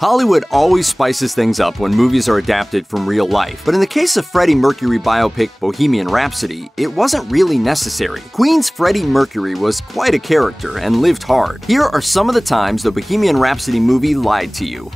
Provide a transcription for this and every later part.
Hollywood always spices things up when movies are adapted from real life, but in the case of Freddie Mercury biopic Bohemian Rhapsody, it wasn't really necessary. Queen's Freddie Mercury was quite a character and lived hard. Here are some of the times the Bohemian Rhapsody movie lied to you.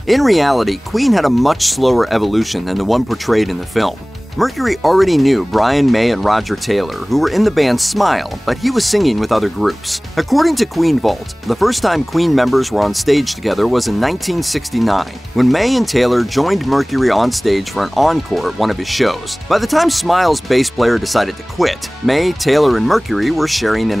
In reality, Queen had a much slower evolution than the one portrayed in the film. Mercury already knew Brian May and Roger Taylor, who were in the band Smile, but he was singing with other groups. According to Queen Vault, the first time Queen members were on stage together was in 1969, when May and Taylor joined Mercury on stage for an encore at one of his shows. By the time Smile's bass player decided to quit, May, Taylor, and Mercury were sharing an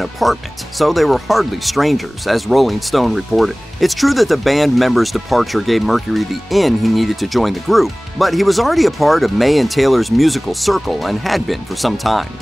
apartment, so they were hardly strangers, as Rolling Stone reported. It's true that the band member's departure gave Mercury the in he needed to join the group, but he was already a part of May and Taylor's musical circle and had been for some time.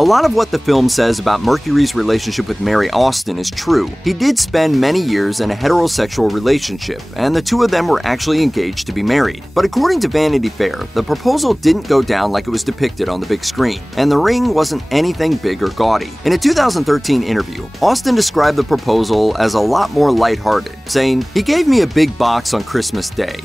A lot of what the film says about Mercury's relationship with Mary Austin is true. He did spend many years in a heterosexual relationship, and the two of them were actually engaged to be married. But according to Vanity Fair, the proposal didn't go down like it was depicted on the big screen, and the ring wasn't anything big or gaudy. In a 2013 interview, Austin described the proposal as a lot more lighthearted, saying, He gave me a big box on Christmas Day.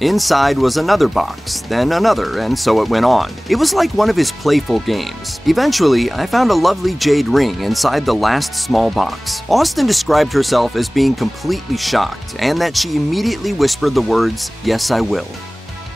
Inside was another box, then another, and so it went on. It was like one of his playful games. Eventually, I found a lovely jade ring inside the last small box. Austin described herself as being completely shocked and that she immediately whispered the words, Yes, I will.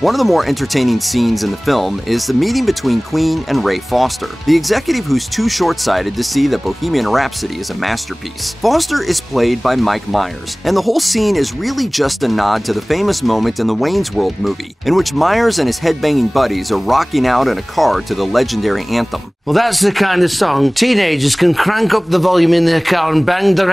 One of the more entertaining scenes in the film is the meeting between Queen and Ray Foster, the executive who's too short sighted to see that Bohemian Rhapsody is a masterpiece. Foster is played by Mike Myers, and the whole scene is really just a nod to the famous moment in the Wayne's World movie, in which Myers and his headbanging buddies are rocking out in a car to the legendary anthem. Well, that's the kind of song teenagers can crank up the volume in their car and bang their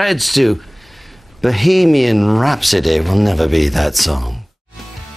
heads to. Bohemian Rhapsody will never be that song.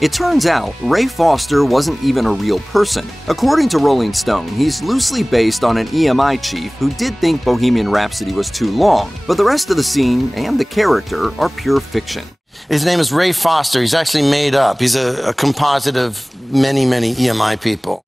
It turns out, Ray Foster wasn't even a real person. According to Rolling Stone, he's loosely based on an EMI chief who did think Bohemian Rhapsody was too long, but the rest of the scene and the character are pure fiction. His name is Ray Foster. He's actually made up. He's a, a composite of many, many EMI people.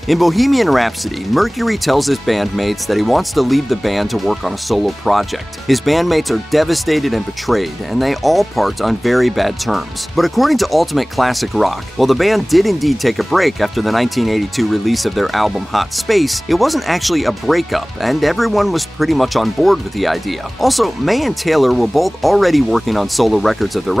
In Bohemian Rhapsody, Mercury tells his bandmates that he wants to leave the band to work on a solo project. His bandmates are devastated and betrayed, and they all part on very bad terms. But according to Ultimate Classic Rock, while the band did indeed take a break after the 1982 release of their album Hot Space, it wasn't actually a breakup, and everyone was pretty much on board with the idea. Also, May and Taylor were both already working on solo records of their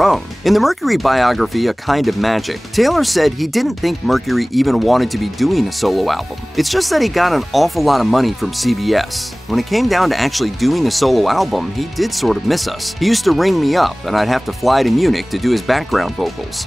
own. In the Mercury biography, A Kind of Magic, Taylor said he didn't think Mercury even wanted to be doing a solo solo album. It's just that he got an awful lot of money from CBS. When it came down to actually doing a solo album, he did sort of miss us. He used to ring me up, and I'd have to fly to Munich to do his background vocals.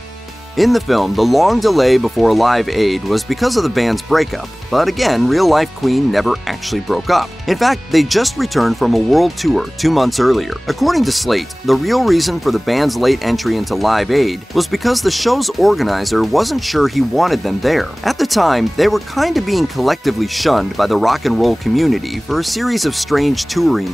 In the film, the long delay before Live Aid was because of the band's breakup, but again, real life Queen never actually broke up. In fact, they just returned from a world tour two months earlier. According to Slate, the real reason for the band's late entry into Live Aid was because the show's organizer wasn't sure he wanted them there. At the time, they were kind of being collectively shunned by the rock and roll community for a series of strange touring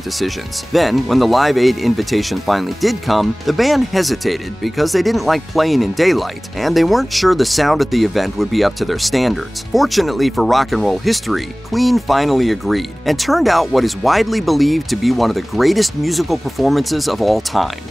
decisions. Then, when the Live Aid invitation finally did come, the band hesitated because they didn't like playing in daylight and they weren't sure the sound at the event would be up to their standards. Fortunately for rock and roll history, Queen finally agreed, and turned out what is widely believed to be one of the greatest musical performances of all time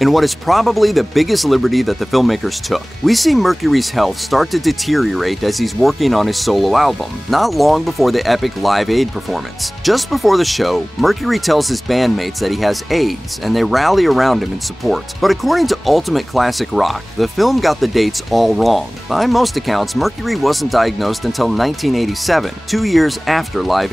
in what is probably the biggest liberty that the filmmakers took. We see Mercury's health start to deteriorate as he's working on his solo album, not long before the epic Live Aid performance. Just before the show, Mercury tells his bandmates that he has AIDS, and they rally around him in support. But according to Ultimate Classic Rock, the film got the dates all wrong. By most accounts, Mercury wasn't diagnosed until 1987, two years after Live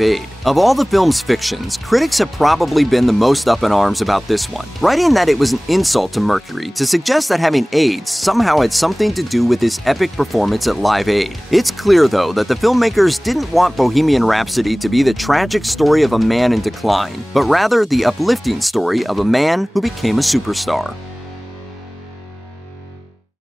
Aid. Of all the film's fictions, critics have probably been the most up in arms about this one, writing that it was an insult insult to Mercury to suggest that having AIDS somehow had something to do with his epic performance at Live Aid. It's clear, though, that the filmmakers didn't want Bohemian Rhapsody to be the tragic story of a man in decline, but rather the uplifting story of a man who became a superstar.